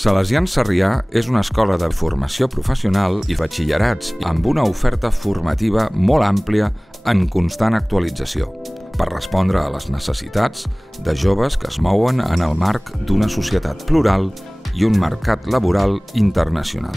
Salesian Sarrià és una escola de formació professional i batxillerats amb una oferta formativa molt àmplia en constant actualització per respondre a les necessitats de joves que es mouen en el marc d'una societat plural i un mercat laboral internacional.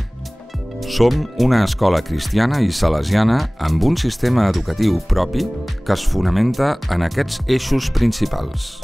Som una escola cristiana i salesiana amb un sistema educatiu propi que es fonamenta en aquests eixos principals.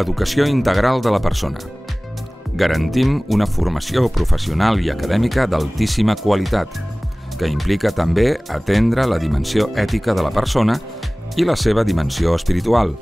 Educació integral de la persona. Garantim una formació professional i acadèmica d'altíssima qualitat, que implica també atendre la dimensió ètica de la persona i la seva dimensió espiritual.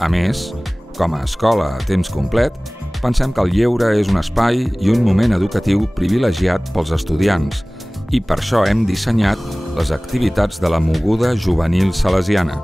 A més, com a escola a temps complet, pensem que el lleure és un espai i un moment educatiu privilegiat pels estudiants i per això hem dissenyat les activitats de la moguda juvenil salesiana.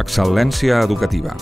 Excel·lència educativa.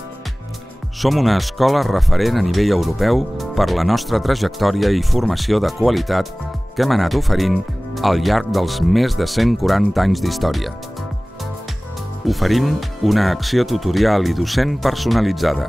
Som una escola referent a nivell europeu per la nostra trajectòria i formació de qualitat que hem anat oferint al llarg dels més de 140 anys d'història. Oferim una acció tutorial i docent personalitzada,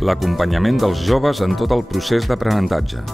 l'acompanyament dels joves en tot el procés d'aprenentatge.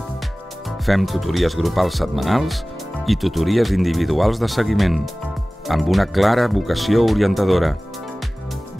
Fem tutories grupals setmanals i tutories individuals de seguiment, amb una clara vocació orientadora.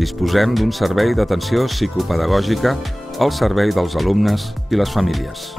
Disposem d'un servei d'atenció psicopedagògica al servei dels alumnes i les famílies.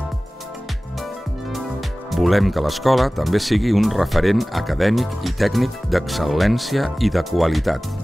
Volem que l'escola també sigui un referent acadèmic i tècnic d'excel·lència i de qualitat –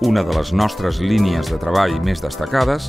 una de les nostres línies de treball més destacades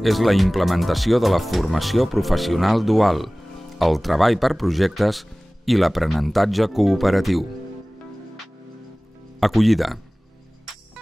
és la implementació de la formació professional dual, el treball per projectes i l'aprenentatge cooperatiu. Acollida.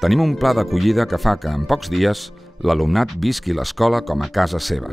Tenim un pla d'acollida que fa que en pocs dies l'alumnat visqui l'escola com a casa seva.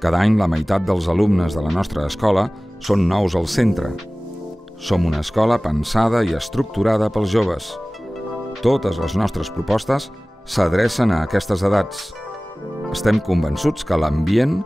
Cada any la meitat dels alumnes de la nostra escola són nous al centre. Som una escola pensada i estructurada pels joves – totes les nostres propostes s'adrecen a aquestes edats. Estem convençuts que l'ambient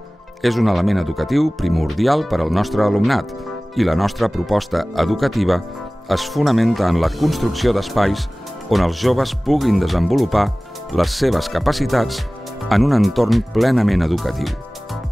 és un element educatiu primordial per al nostre alumnat i la nostra proposta educativa es fonamenta en la construcció d'espais on els joves puguin desenvolupar les seves capacitats en un entorn plenament educatiu,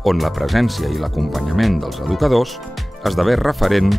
on la presència i l'acompanyament dels educadors esdevé referent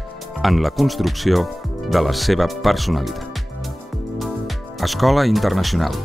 en la construcció de la seva personalitat. Escola Internacional.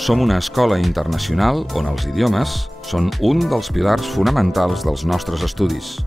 Som una escola internacional on els idiomes són un dels pilars fonamentals dels nostres estudis.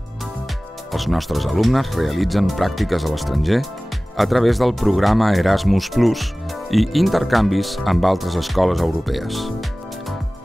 Els nostres alumnes realitzen pràctiques a l'estranger a través del programa Erasmus Plus i intercanvis amb altres escoles europees.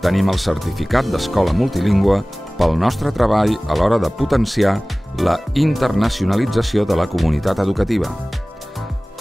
Tenim el certificat d'escola multilingüe pel nostre treball a l'hora de potenciar la internacionalització de la comunitat educativa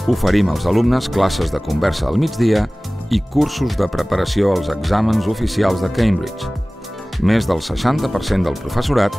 Oferim als alumnes classes de conversa al migdia i cursos de preparació als exàmens oficials de Cambridge. Més del 60% del professorat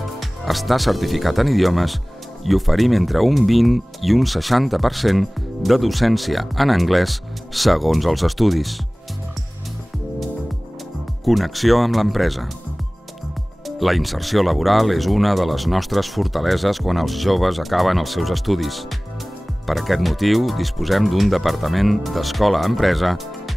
està certificat en idiomes i oferim entre un 20 i un 60% de docència en anglès segons els estudis. Connexió amb l'empresa. La inserció laboral és una de les nostres fortaleses quan els joves acaben els seus estudis – per aquest motiu, disposem d'un departament d'escola-empresa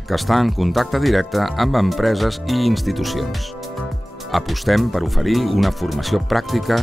que està en contacte directe amb empreses i institucions. Apostem per oferir una formació pràctica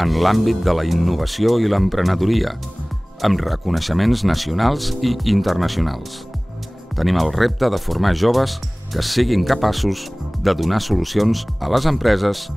en l'àmbit de la innovació i l'emprenedoria, amb reconeixements nacionals i internacionals. Tenim el repte de formar joves que siguin capaços de donar solucions a les empreses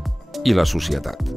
i la societat.